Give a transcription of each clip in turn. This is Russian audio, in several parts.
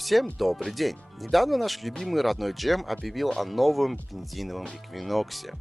Всем добрый день! Недавно наш любимый родной Джем объявил о новом бензиновом Equinox.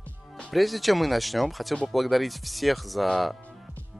Прежде чем мы начнем, хотел бы поблагодарить всех за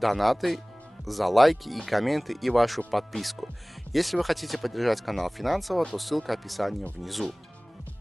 донаты, за лайки и комменты и вашу подписку. Если вы хотите поддержать канал финансово, то ссылка в описании внизу.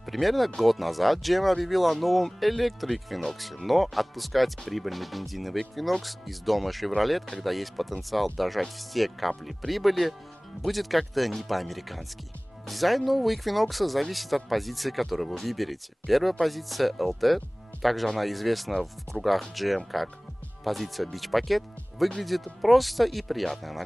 Примерно год назад GM объявил о новом электроэквиноксе, но отпускать прибыльный бензиновый Equinox из дома Chevrolet, когда есть потенциал дожать все капли прибыли, будет как-то не по-американски. Дизайн нового Equinox зависит от позиции, которую вы выберете. Первая позиция LT, также она известна в кругах GM как позиция Beach Packet, выглядит просто и приятно на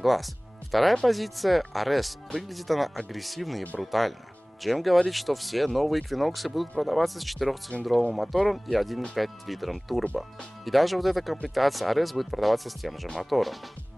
глаз. Вторая позиция RS, выглядит она агрессивно и брутально. GM говорит, что все новые Equinox будут продаваться с 4-цилиндровым мотором и 1.5 литром турбо. И даже вот эта комплектация RS будет продаваться с тем же мотором.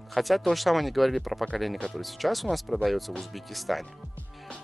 Хотя то же самое они говорили про поколение, которое сейчас у нас продается в Узбекистане.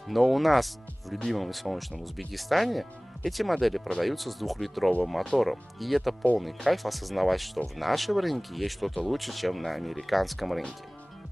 Но у нас в любимом и солнечном Узбекистане эти модели продаются с двухлитровым мотором. И это полный кайф осознавать, что в нашем рынке есть что-то лучше, чем на американском рынке.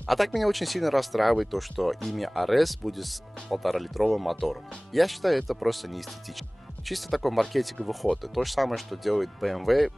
А так меня очень сильно расстраивает то, что имя RS будет с полтора-литровым мотором. Я считаю это просто неэстетично. Чисто такой маркетинговый ход. Это то же самое, что делает BMW,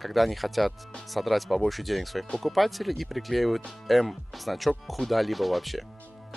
когда они хотят содрать побольше денег своих покупателей и приклеивают M-значок куда-либо вообще.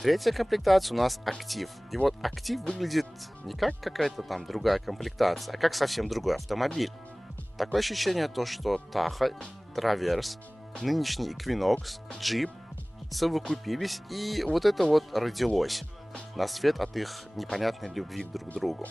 Третья комплектация у нас актив. И вот актив выглядит не как какая-то там другая комплектация, а как совсем другой автомобиль. Такое ощущение то, что Таха, Траверс, нынешний Equinox, Jeep совокупились, и вот это вот родилось на свет от их непонятной любви друг к другу.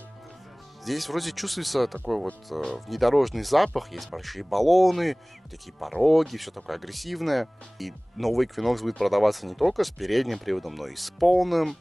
Здесь вроде чувствуется такой вот э, внедорожный запах, есть большие баллоны, такие пороги, все такое агрессивное. И новый Equinox будет продаваться не только с передним приводом, но и с полным.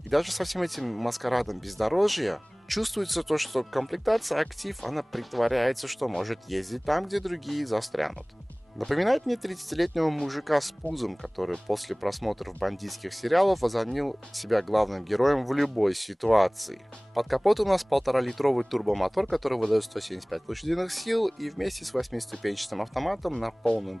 И даже со всем этим маскарадом бездорожья чувствуется то, что комплектация актив, она притворяется, что может ездить там, где другие застрянут. Напоминает мне 30-летнего мужика с пузом, который после просмотров бандитских сериалов возомнил себя главным героем в любой ситуации. Под капотом у нас полтора-литровый турбомотор, который выдает 175 лошадиных сил, и вместе с восьмиступенчатым автоматом на полном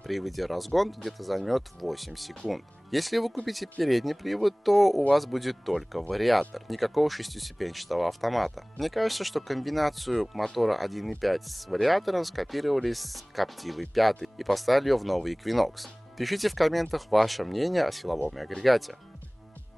приводе разгон где-то займет 8 секунд. Если вы купите передний привод, то у вас будет только вариатор, никакого шестиступенчатого автомата. Мне кажется, что комбинацию мотора 1.5 с вариатором скопировали с Captiva 5 и поставили ее в новый Equinox. Пишите в комментах ваше мнение о силовом агрегате.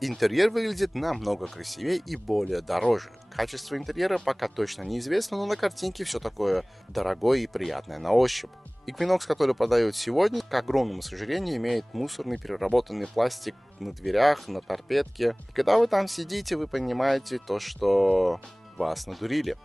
Интерьер выглядит намного красивее и более дороже. Качество интерьера пока точно неизвестно, но на картинке все такое дорогое и приятное на ощупь. Equinox, который продают сегодня, к огромному сожалению, имеет мусорный переработанный пластик на дверях, на торпедке. И когда вы там сидите, вы понимаете то, что вас надурили.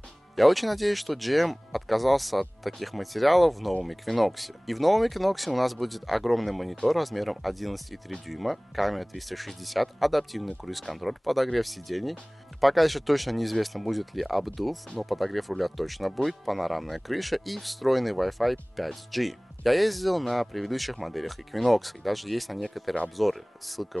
Я очень надеюсь, что GM отказался от таких материалов в новом Equinox. И в новом Equinox у нас будет огромный монитор размером 11,3 дюйма, камера 360, адаптивный круиз-контроль, подогрев сидений. Пока еще точно неизвестно, будет ли обдув, но подогрев руля точно будет, панорамная крыша и встроенный Wi-Fi 5G. Я ездил на предыдущих моделях Equinox, и даже есть на некоторые обзоры, ссылка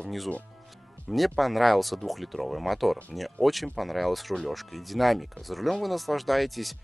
внизу. Мне понравился двухлитровый мотор, мне очень понравилась рулежка и динамика. За рулем вы наслаждаетесь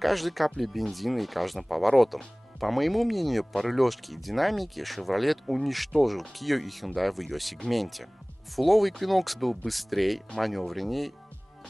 каждой каплей бензина и каждым поворотом. По моему мнению, по рулежке и динамике Chevrolet уничтожил Kia и Hyundai в ее сегменте. Фуловый Equinox был быстрее, маневреннее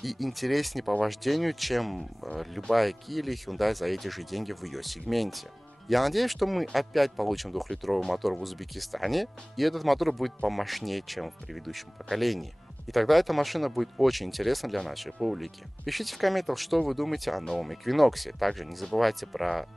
и интереснее по вождению, чем э, любая Kia или Hyundai за эти же деньги в ее сегменте. Я надеюсь, что мы опять получим двухлитровый мотор в Узбекистане, и этот мотор будет помощнее, чем в предыдущем поколении. И тогда эта машина будет очень интересна для нашей публики. Пишите в комментах, что вы думаете о новом Equinox. Также не забывайте про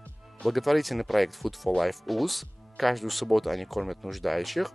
благотворительный проект Food for Life УЗ. Каждую субботу они кормят нуждающих.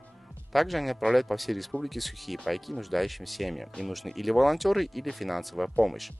Также они отправляют по всей республике сухие пайки нуждающим семьям. Им нужны или волонтеры, или финансовая помощь.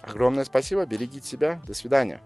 Огромное спасибо, берегите себя, до свидания.